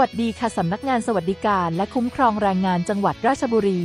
วัสดีค่ะสำนักงานสวัสดิการและคุ้มครองแรงงานจังหวัดราชบุรี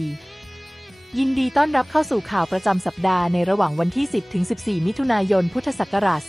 ยินดีต้อนรับเข้าสู่ข่าวประจำสัปดาห์ในระหว่างวันที่ 10ถึง14 มิถุนายน พุทธศักราช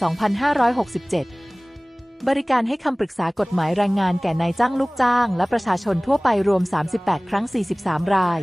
2567 บริการให้คำปรึกษากฎหมายแรงงานแก่นายจ้างลูกจ้าง และประชาชนทั่วไปรวม 38 ครั้ง 43 ราย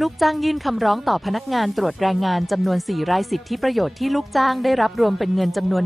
ลูกจ้างยื่นคำร้องต่อพนักงานตรวจแรงงานจำนวน 4 รายสิทธิประโยชน์ที่ลูกจ้างได้รับรวมเป็นเงินจำนวน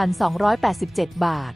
111,287 บาท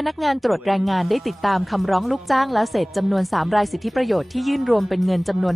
พนักงานตรวจแรงงานได้ติดตามคำร้องลูกจ้างแล้วเสร็จจำนวน 3 รายสิทธิประโยชน์ที่ยื่นรวมเป็นเงินจำนวน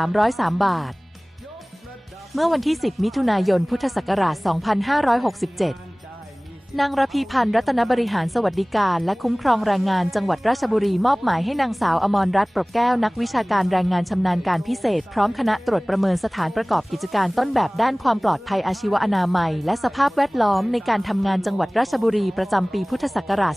6,303 บาท เมื่อวันที่ 10 มิถุนายน พุทธศักราช 2567 นางระพีพันธ์รัตนบริหารสวัสดิการและคุ้มครองแรงงานจังหวัดราชบุรีมอบหมายให้นางสาวอมรรัตน์ปรบแก้วนักวิชาการแรงงานชำนาญการพิเศษ พร้อมคณะตรวจประเมินสถานประกอบกิจการต้นแบบด้านความปลอดภัยอาชีวอนามัย และสภาพแวดล้อมในการทำงานจังหวัดราชบุรีประจำปีพุทธศักราช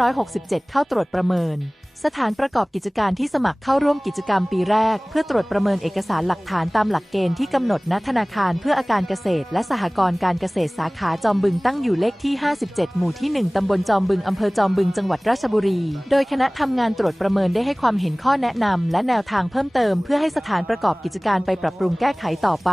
2567 เข้าตรวจประเมิน สถานประกอบกิจการที่สมัครเข้าร่วมกิจกรรมปีแรก เพื่อตรวจประเมินเอกสารหลักฐานตามหลักเกณฑ์ที่กำหนดณธนาคารเพื่ออาการเกษตร และสหกรณ์การเกษตรสาขาจอมบึงตั้งอยู่เลขที่ 57 หมู่ที่ 1 ตำบลจอมบึงอำเภอจอมบึงจังหวัดราชบุรี โดยคณะทำงานตรวจประเมินได้ให้ความเห็นข้อแนะนำและแนวทางเพิ่มเติม เพื่อให้สถานประกอบกิจการไปปรับปรุงแก้ไขต่อไป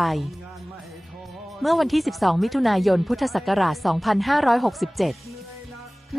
เมื่อวันที่ 12 มิถุนายน พุทธศักราช 2567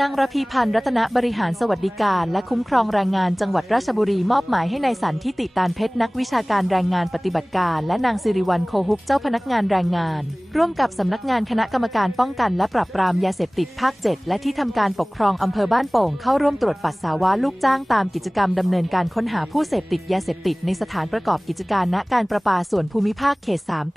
นางระพีพันธ์รัตนบริหารสวัสดิการ และคุ้มครองแรงงานจังหวัดราชบุรีมอบหมายให้นายสันทิติตานเพชรนักวิชาการแรงงานปฏิบัติการ และนางสิริวัลโคฮุกเจ้าพนักงานแรงงาน ร่วมกับสำนักงานคณะกรรมการป้องกันและปราบปรามยาเสพติดภาค 7 และที่ทำการปกครองอำเภอบ้านโป่งเข้าร่วมตรวจปัสสาวะลูกจ้างตามกิจกรรมดำเนินการค้นหาผู้เสพติดยาเสพติดในสถานประกอบกิจการณการประปาส่วนภูมิภาคเขต 3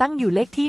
ตั้งอยู่เลขที่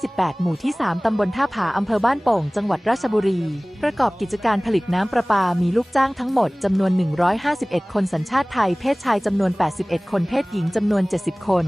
128 หมู่ที่ 3ตำบลท่าผาอำเภอบ้านโป่ง จังหวัดราชบุรี ประกอบกิจการผลิตน้ำประปา มีลูกจ้างทั้งหมดจำนวน 151 คนสัญชาติไทย เพศชายจำนวน 81 คน เพศหญิงจำนวน 70 คน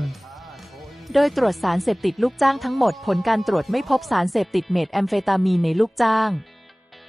โดยตรวจสารเสพติดลูกจ้างทั้งหมด ผลการตรวจไม่พบสารเสพติดเมทแอมเฟตามีนในลูกจ้าง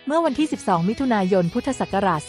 เมื่อวันที่ 12 มิถุนายน พุทธศักราช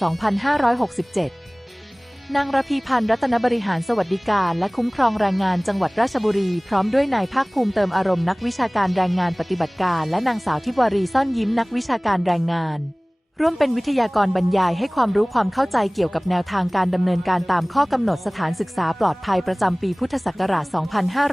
2567นางระพีพันธ์รัตนบริหารสวัสดิการและคุ้มครองแรงงานจังหวัดราชบุรี พร้อมด้วยนายภาคภูมิเติมอารมณ์นักวิชาการแรงงานปฏิบัติการ และนางสาวทิพวารีซ่อนยิ้มนักวิชาการแรงงาน ร่วมเป็นวิทยากรบรรยายให้ความรู้ความเข้าใจเกี่ยวกับแนวทางการดำเนินการตามข้อกำหนดสถานศึกษาปลอดภัยประจำปีพุทธศักราช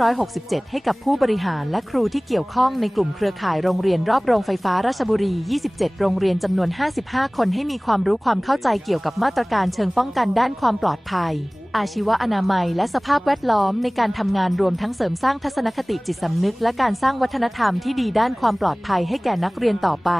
2567 ให้กับผู้บริหารและครูที่เกี่ยวข้องในกลุ่มเครือข่ายโรงเรียนรอบโรงไฟฟ้าราชบุรี 27 โรงเรียนจำนวน 55 คนให้มีความรู้ความเข้าใจเกี่ยวกับมาตรการเชิงป้องกันด้านความปลอดภัย อาชีวอนามัย และสภาพแวดล้อมในการทำงานรวมทั้งเสริมสร้างทัศนคติจิตสำนึก และการสร้างวัฒนธรรมที่ดีด้านความปลอดภัยให้แก่นักเรียนต่อไป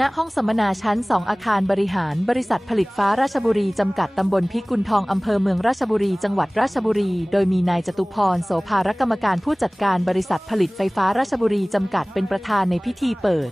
ณ ห้องสัมมนาชั้น 2 อาคารบริหาร บริษัทผลิตฟ้าราชบุรี จำกัดตำบลพิกุลทองอำเภอเมืองราชบุรี จังหวัดราชบุรี โดยมีนายจตุพรโสภารกรรมการผู้จัดการบริษัทผลิตไฟฟ้าราชบุรีจำกัดเป็นประธานในพิธีเปิด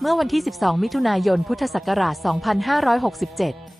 เมื่อวันที่ 12 มิถุนายน พุทธศักราช 2567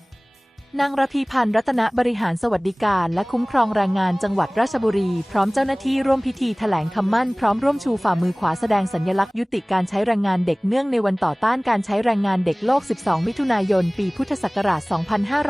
นางระพีพันธ์รัตนบริหารสวัสดิการและคุ้มครองแรงงานจังหวัดราชบุรี พร้อมเจ้าหน้าที่ร่วมพิธีแถลงคำมั่นพร้อมร่วมชูฝ่ามือขวาแสดงสัญลักษณ์ยุติการใช้แรงงานเด็กเนื่องในวันต่อต้านการใช้แรงงานเด็กโลก 12 มิถุนายน ปีพุทธศักราช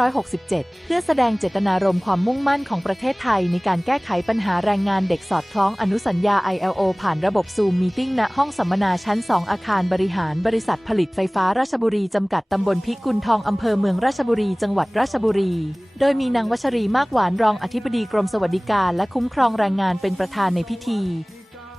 2567 เพื่อแสดงเจตนารมณ์ความมุ่งมั่นของประเทศไทย ในการแก้ไขปัญหาแรงงานเด็กสอดคล้องอนุสัญญา ILO ผ่านระบบซูมมีติ้งณห้องสัมมนาชั้น 2 อาคารบริหารบริษัทผลิตไฟฟ้าราชบุรีจำกัดตำบลพิกุลทองอำเภอเมืองราชบุรีจังหวัดราชบุรี โดยมีนางวัชรีมากหวานรองอธิบดีกรมสวัสดิการและคุ้มครองแรงงานเป็นประธานในพิธี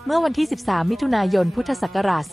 เมื่อวันที่ 13 มิถุนายน พุทธศักราช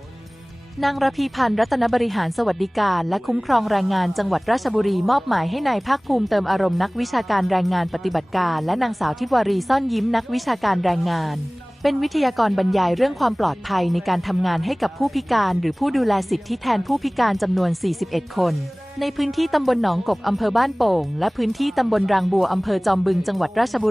2567 นางระพีพันธ์รัตนบริหารสวัสดิการและคุ้มครองแรงงานจังหวัดราชบุรีมอบหมายให้นายภาคภูมิเติมอารมณ์นักวิชาการแรงงานปฏิบัติการ และนางสาวทิพวารีซ่อนยิ้มนักวิชาการแรงงาน เป็นวิทยากรบรรยายเรื่องความปลอดภัยในการทำงานให้กับผู้พิการหรือผู้ดูแลสิทธิแทนผู้พิการจำนวน 41 คน ในพื้นที่ตำบลหนองกบอำเภอบ้านโป่ง และพื้นที่ตำบลรางบัวอำเภอจอมบึงจังหวัดราชบุ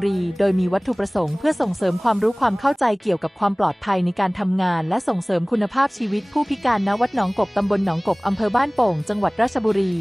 รี โดยมีวัตถุประสงค์เพื่อส่งเสริมความรู้ความเข้าใจเกี่ยวกับความปลอดภัยในการทำงาน และส่งเสริมคุณภาพชีวิตผู้พิการณวัดหนองกบตำบลหนองกบอำเภอบ้านโป่ง จังหวัดราชบุรี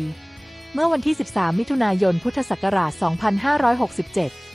เมื่อวันที่ 13 มิถุนายน พุทธศักราช 2567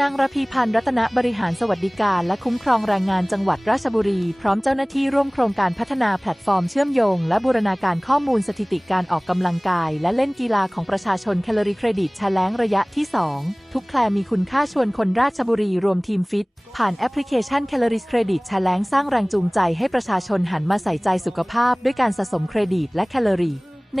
นางระพีพันธ์รัตนบริหารสวัสดิการและคุ้มครองแรงงานจังหวัดราชบุรี พร้อมเจ้าหน้าที่ร่วมโครงการพัฒนาแพลตฟอร์มเชื่อมโยง และบูรณาการข้อมูลสถิติการออกกำลังกาย และเล่นกีฬาของประชาชนแคลอรี่เครดิตชาแลงระยะที่ 2 ทุกแคลมีคุณค่าชวนคนราชบุรีรวมทีมฟิต ผ่านแอปพลิเคชันแคลอรี่เครดิตชาแลงสร้างแรงจูงใจให้ประชาชนหันมาใส่ใจสุขภาพ ด้วยการสะสมเครดิตและแคลอรี่ ใ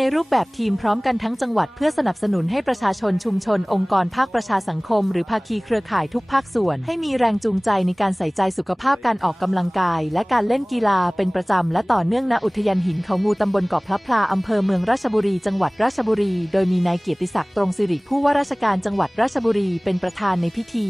นรูปแบบทีมพร้อมกันทั้งจังหวัดเพื่อสนับสนุนให้ประชาชนชุมชนองค์กรภาคประชาสังคม หรือภาคีเครือข่ายทุกภาคส่วน ให้มีแรงจูงใจในการใส่ใจสุขภาพการออกกำลังกาย และการเล่นกีฬาเป็นประจำและต่อเนื่องณอุทยานหินเขางูตำบลเกาะพลับพลาอำเภอเมืองราชบุรีจังหวัดราชบุรี โดยมีนายเกียรติศักดิ์ตรงสิริผู้ว่าราชการจังหวัดราชบุรีเป็นประธานในพิธี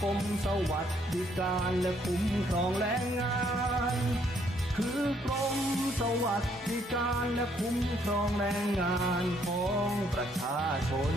รกรมสวัสดิการและคุ้มครองแรงงาน คือกรมสวัสดิการและคุ้มครองแรงงานของประชาชน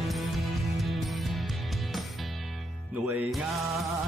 หน่วยงา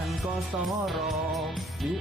นกสรมี